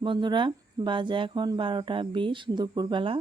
বন্ধুরা, বাজে এখন বারোটা বিশ, দুপুরবেলা,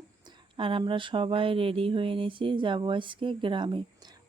আর আমরা সবাই রেডি হয়ে নিয়েছি যাব আজকে গ্রামে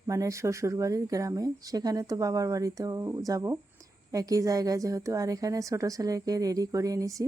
মানে শ্বশুরবাড়ির গ্রামে। সেখানে তো বাবার বাড়িতেও যাব, একই জায়গায় যেহেতু, আর এখানে ছোট ছেলেকে রেডি করিয়ে নিছি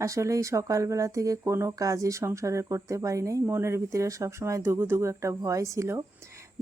আসলে এই সকালবেলা থেকে কোনো কাজই সংসারে করতে পারি নাই। মনের ভিতরে সবসময় দুগু দুগু একটা ভয় ছিল,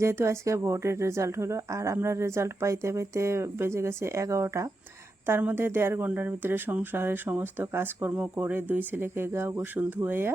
যেহেতু আজকে ভোটের রেজাল্ট হলো, আর আমরা রেজাল্ট পাইতে পাইতে বেজে গেছে এগারোটা। তার মধ্যে দেড় ঘণ্টার ভিতরে সংসারের সমস্ত কাজকর্ম করে দুই ছেলেকে গাও গোসল ধুয়াইয়া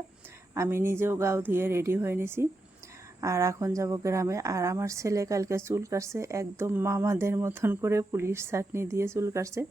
আমি নিজেও গাও ধুয়ে রেডি হয়ে নিছি। আর এখন যাব গ্রামে। আর আমার ছেলে কালকে চুল কাটছে, একদম মামাদের মতন করে পুলিশ চাটনি দিয়ে চুল কাটছে।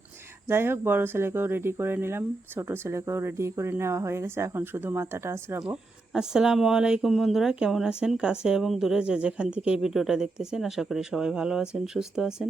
যাই হোক, বড় ছেলেকেও রেডি করে নিলাম, ছোট ছেলেকেও রেডি করে নেওয়া হয়ে গেছে। এখন শুধু মাথাটা আছড়াবো। আসসালামু আলাইকুম বন্ধুরা, কেমন আছেন? কাছে এবং দূরে যে যেখান থেকে এই ভিডিওটা দেখতেছেন, আশা করি সবাই ভালো আছেন, সুস্থ আছেন।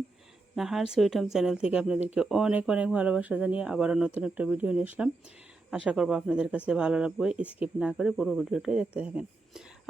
নাহার সুইট হোম চ্যানেল থেকে আপনাদেরকে অনেক অনেক ভালোবাসা জানিয়ে আবারও নতুন একটা ভিডিও নিয়ে আসলাম। আশা করব আপনাদের কাছে ভালো লাগবে, স্কিপ না করে পুরো ভিডিওটাই দেখতে থাকেন।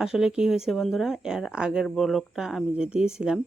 আসলে কি হয়েছে বন্ধুরা, এর আগের ব্লগটা আমি যে দিয়েছিলাম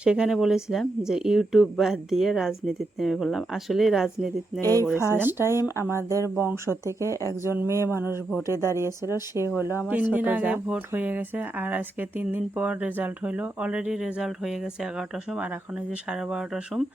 সেখানে বলেছিলাম যে ইউটিউব বাদ দিয়ে রাজনীতিতে নেমে পড়লাম। আসলে রাজনীতিতে নেমে পড়েছিলাম। ফার্স্ট টাইম আমাদের বংশ থেকে একজন মেয়ে মানুষ ভোটে দাঁড়িয়েছিল সে হলো আমার তিন দিন আগে ভোট হয়ে গেছে আর আজকে তিন দিন পর রেজাল্ট হইল। অলরেডি রেজাল্ট হয়ে গেছে এগারোটার সময় আর এখন এই যে সাড়ে বারোটার সময়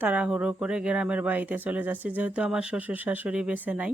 তাড়াহুড়ো করে গ্রামের বাড়িতে চলে যাচ্ছি। যেহেতু আমার শ্বশুর শাশুড়ি বেঁচে নাই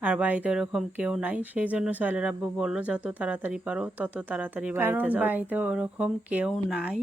আর বাড়িতে ওরকম কেউ নাই সেই জন্য সোহেলের আব্বু বলল যত তাড়াতাড়ি পারো তত তাড়াতাড়ি বাড়িতে যাও। বাড়িতে ওরকম কেউ নাই।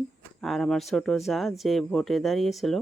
আর আমার ছোট যা যে ভোটে দাঁড়িয়েছিল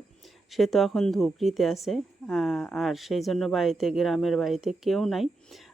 সে তো এখন ধুবড়িতে আছে আহ, আর সেই জন্য বাড়িতে গ্রামের বাড়িতে কেউ নাই।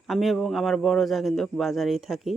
আমি এবং আমার বড় যা কিন্তু বাজারেই থাকি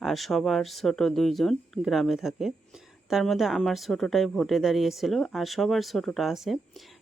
আর সবার ছোট দুইজন গ্রামে থাকে। তার মধ্যে আমার ছোটোটাই ভোটে দাঁড়িয়েছিল আর সবার ছোটটা আছে।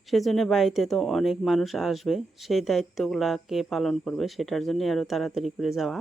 সেজন্য বাড়িতে তো অনেক মানুষ আসবে। সেই দায়িত্বগুলাকে পালন করবে সেটার জন্য আরও তাড়াতাড়ি করে যাওয়া।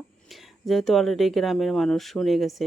যেহেতু অলরেডি গ্রামের মানুষ শুনে গেছে,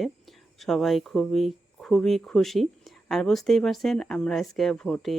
সবাই খুবই খুবই খুশি। আর বুঝতেই পারছেন আমরা আজকে ভোটে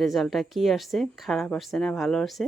রেজাল্টটা কি আসছে, খারাপ আসছে না ভালো আসছে।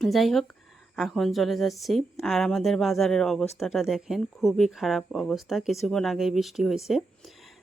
যাই হোক, এখন চলে যাচ্ছি। আর আমাদের বাজারের অবস্থাটা দেখেন, খুবই খারাপ অবস্থা। কিছুক্ষণ আগেই বৃষ্টি হয়েছে।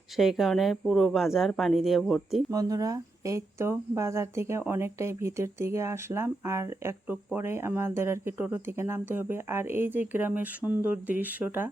সেই কারণে পুরো বাজার পানি দিয়ে ভর্তি। বন্ধুরা, এই তো বাজার থেকে অনেকটাই ভিতর দিকে আসলাম, আর একটু পরে আমাদের আর কি টোটো থেকে নামতে হবে। আর এই যে গ্রামের সুন্দর দৃশ্যটা,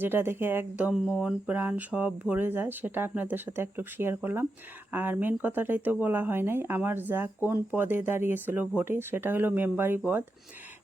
যেটা দেখে একদম মন, প্রাণ সব ভরে যায়, সেটা আপনাদের সাথে একটু শেয়ার করলাম। আর মেন কথাটাই তো বলা হয় নাই, আমার যা কোন পদে দাঁড়িয়েছিল ভোটে, সেটা হলো মেম্বারি পদ।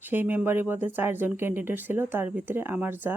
সেই মেম্বারি পদে চারজন ক্যান্ডিডেট ছিল, তার ভিতরে আমার যা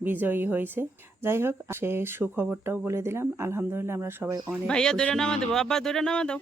বিজয়ী হয়েছে। যাই হোক সে সুখবরটাও বলে দিলাম। আলহামদুলিল্লাহ আমরা সবাই অনেক ভাইয়া। দূরে নামা দেবো। আব্বা দূরে নামা দাও।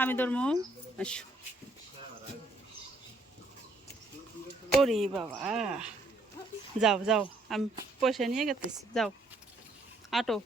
আমি ধরমু ওরে বাবা। যাও যাও। আমি পয়সা নিয়ে গেতেছি। যাও। আটো।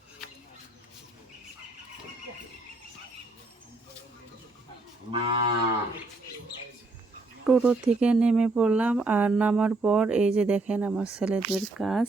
টোটো থেকে নেমে পড়লাম আর নামার পর এই যে দেখেন আমার ছেলেদের কাজ।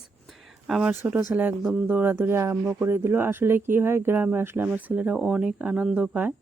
আমার ছোট ছেলে একদম দৌড়াদৌড়ি আরম্ভ করে দিল। আসলে কি হয়, গ্রামে আসলে আমার ছেলেরা অনেক আনন্দ পায়।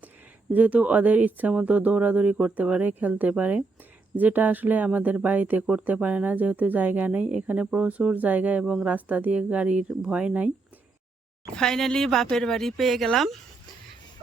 যেহেতু ওদের ইচ্ছা মতো দৌড়াদৌড়ি করতে পারে, খেলতে পারে। যেটা আসলে আমাদের বাড়িতে করতে পারে না, যেহেতু জায়গা নেই। এখানে প্রচুর জায়গা এবং রাস্তা দিয়ে গাড়ির ভয় নাই। ফাইনালি বাপের বাড়ি পেয়ে গেলাম।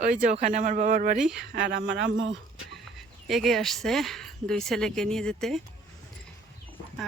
ওই যে ওখানে আমার বাবার বাড়ি আর আমার আম্মু এগে আসছে। দুই ছেলেকে নিয়ে যেতে।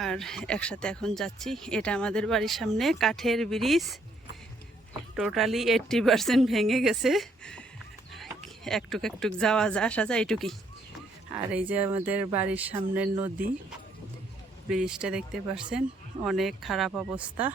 আর একসাথে এখন যাচ্ছি। এটা আমাদের বাড়ির সামনে কাঠের ব্রিজ। টোটালি এইট্টি পার্সেন্ট ভেঙে গেছে। একটুক একটুক যাওয়া যা, আসা যায় এইটুকুই আর এই যে আমাদের বাড়ির সামনের নদী, ব্রিজটা দেখতে পাচ্ছেন অনেক খারাপ অবস্থা।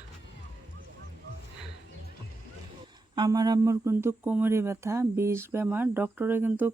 আমার আম্মুর কিন্তু কোমরে ব্যথা বিষ বেমার। ডক্টরে কিন্তু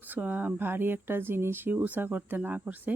ভারী একটা জিনিসই উঁচা করতে না করছে।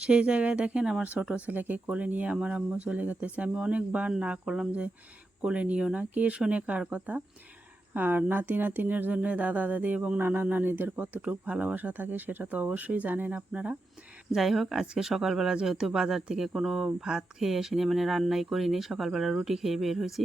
সেই জায়গায় দেখেন আমার ছোট ছেলেকে কোলে নিয়ে আমার আম্মু চলে গেতেছে। আমি অনেকবার না করলাম যে কোলে নিও না। কে শোনে কার কথা? আর নাতি নাতিনের জন্য, দাদা দাদি এবং নানা নানিদের কতটুকু ভালোবাসা থাকে সেটা তো অবশ্যই জানেন আপনারা। যাই হোক, আজকে সকালবেলা যেহেতু বাজার থেকে কোনো ভাত খেয়ে আসিনি মানে রান্নাই করিনি, সকালবেলা রুটি খেয়ে বের হয়েছি।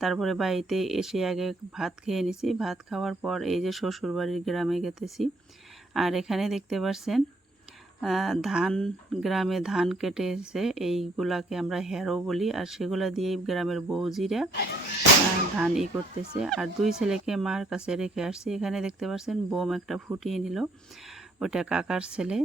তারপরে বাড়িতে এসে আগে ভাত খেয়ে নিছি। ভাত খাওয়ার পর এই যে শ্বশুরবাড়ির গ্রামে গেতেছি। আর এখানে দেখতে পাচ্ছেন ধান, গ্রামে ধান কেটে এসে এইগুলাকে আমরা হেরো বলি। আর সেগুলা দিয়েই গ্রামের বৌজিরা ধান ই করতেছে। আর দুই ছেলেকে মার কাছে রেখে আসছি। এখানে দেখতে পাচ্ছেন বোম একটা ফুটিয়ে নিল। ওইটা কাকার ছেলে।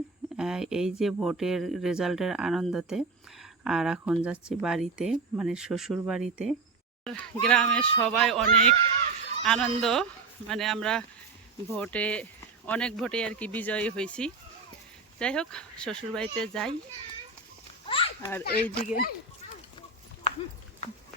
এই যে ভোটের রেজাল্টের আনন্দতে। আর এখন যাচ্ছি বাড়িতে মানে শ্বশুর বাড়িতে গ্রামের সবাই অনেক আনন্দ। মানে আমরা ভোটে, অনেক ভোটে আর কি বিজয়ী হয়েছি। যাই হোক, শ্বশুরবাড়িতে যাই। আর এই দিকে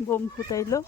বোম ফুটাইলো।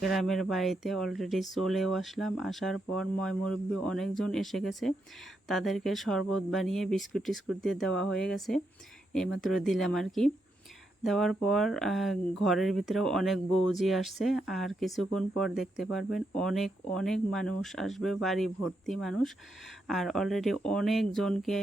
গ্রামের বাড়িতে অলরেডি চলেও আসলাম। আসার পর ময় মুরব্বী অনেকজন এসে গেছে। তাদেরকে শরবত বানিয়ে বিস্কুট টিস্কুট দিয়ে দেওয়া হয়ে গেছে। এইমাত্র দিলাম আর কি। দেওয়ার পর ঘরের ভিতরেও অনেক বৌজি আসছে। আর কিছুক্ষণ পর দেখতে পারবেন অনেক অনেক মানুষ আসবে, বাড়ি ভর্তি মানুষ। আর অলরেডি অনেকজনকে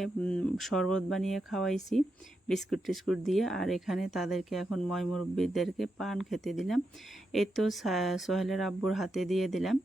শরবত বানিয়ে খাওয়াইছি, বিস্কুট টিস্কুট দিয়ে। আর এখানে তাদেরকে এখন ময়মুরব্বীদেরকে পান খেতে দিলাম। এই তো সোহেলের আব্বুর হাতে দিয়ে দিলাম।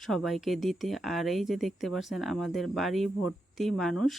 সবাইকে দিতে। আর এই যে দেখতে পাচ্ছেন, আমাদের বাড়ি ভর্তি মানুষ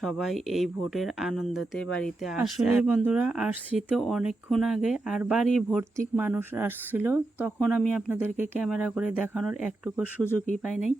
সবাই এই ভোটের আনন্দতে বাড়িতে আসলে বন্ধুরা, আসছি তো অনেকক্ষণ আগে। আর বাড়ি ভর্তি মানুষ আসছিল, তখন আমি আপনাদেরকে ক্যামেরা করে দেখানোর একটুকু সুযোগই পাই নাই।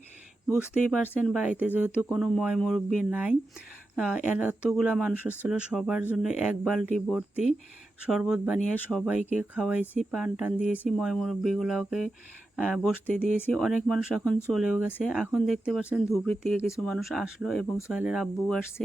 বুঝতেই পারছেন, বাড়িতে যেহেতু কোনো ময় মুরব্বী নাই এতগুলা মানুষ আসছিল, সবার জন্য এক বালতি ভর্তি, শরবত বানিয়ে সবাইকে খাওয়াইছি পান টান দিয়েছি ময় মুরব্বীগুলোকে বসতে দিয়েছি। অনেক মানুষ এখন চলেও গেছে। এখন দেখতে পাচ্ছেন ধুবড়ির থেকে কিছু মানুষ আসলো এবং সোহেলের আব্বু আসছে।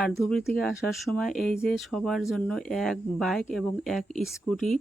আর ধুবড়ি থেকে আসার সময় এই যে সবার জন্য এক বাইক এবং এক স্কুটি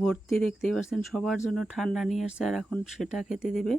ভর্তি দেখতেই পাচ্ছেন, সবার জন্য ঠান্ডা নিয়ে আসছে আর এখন সেটা খেতে দেবে।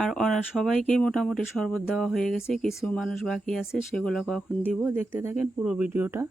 আর ওরা সবাইকেই মোটামুটি শরবত দেওয়া হয়ে গেছে, কিছু মানুষ বাকি আছে, সেগুলো কখন দিব দেখতে থাকেন পুরো ভিডিওটা।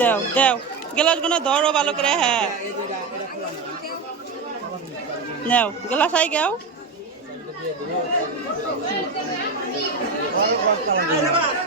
দেও দেও। গ্লাসগুলো ধরো ভালো করে হ্যাঁ। নেও, গ্লাস আই গেও।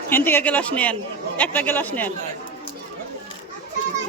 এখান থেকে গ্লাস নেন, একটা গ্লাস নেন।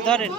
ধরেন।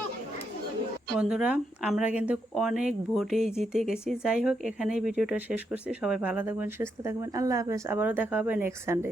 বন্ধুরা, আমরা কিন্তু অনেক ভোটেই জিতে গেছি। যাই হোক, এখানেই ভিডিওটা শেষ করছি। সবাই ভালো থাকবেন, সুস্থ থাকবেন। আল্লাহ হাফেজ। আবারও দেখা হবে নেক্সট সানডে